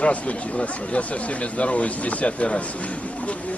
Здравствуйте. Я со всеми здороваюсь десятый раз.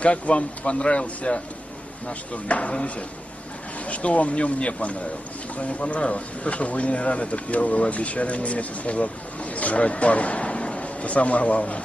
Как вам понравился наш турнир? Замечательно. Что вам в нем не понравилось? Что не понравилось? То, что вы не играли, это первое. Вы обещали мне месяц назад сыграть пару. Это самое главное.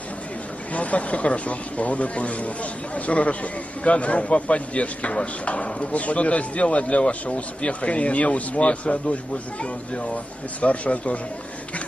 Ну, так все хорошо. С погодой повезло. Все хорошо. Как группа поддержки ваша? Группа Что-то поддержки. сделала для вашего успеха или не Младшая успеха? дочь больше всего сделала. И старшая тоже.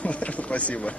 Спасибо.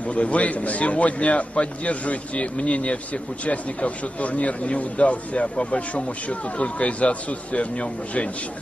Буду Вы обязательно играть. сегодня поддерживаете мнение всех участников, что турнир не удался по большому счету только из-за отсутствия в нем женщин.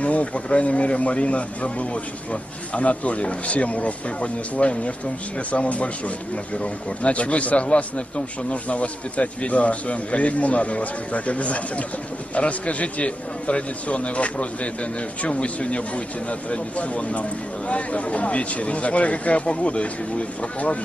Ну, по крайней мере, Марина забыла отчество. Анатольевна. Всем урок преподнесла, и мне в том числе самый большой на первом корте. Значит, Так вы что- согласны в том, что нужно воспитать ведьму Да, в своем коллективе? ведьму надо воспитать обязательно. Расскажите традиционный вопрос для этой. В чем вы сегодня будете на традиционном э, таком вечере? Ну, смотря какая погода, если будет прохладно,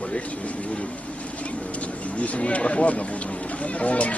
полегче, если будет, э, если будет прохладно, буду в полном,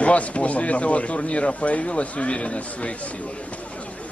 У вас после этого наборе. турнира появилась уверенность в своих силах?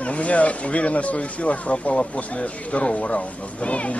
У меня уверенность в своих силах пропала после второго раунда. Здоровья нет.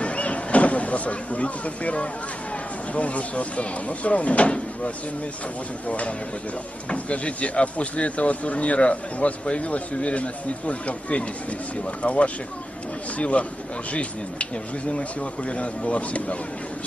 Надо бросать курить это первое, потом же все остальное. Но все равно за 7 месяцев 8 килограмм я потерял. Скажите, а после этого турнира у вас появилась уверенность не только в теннисных силах, а в ваших силах э, жизненных? Нет, в жизненных силах уверенность была всегда.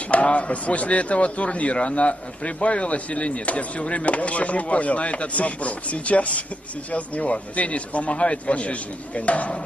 А Спасибо. после этого турнира она прибавилась или нет? Я все время Я вывожу не вас понял. на этот вопрос. Сейчас, сейчас не важно. Теннис помогает в вашей Конечно, жизни? конечно.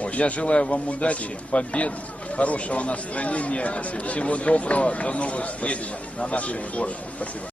Очень. Я желаю вам удачи, Спасибо. побед, хорошего настроения, всего доброго, до новых встреч на наших форумах. Спасибо.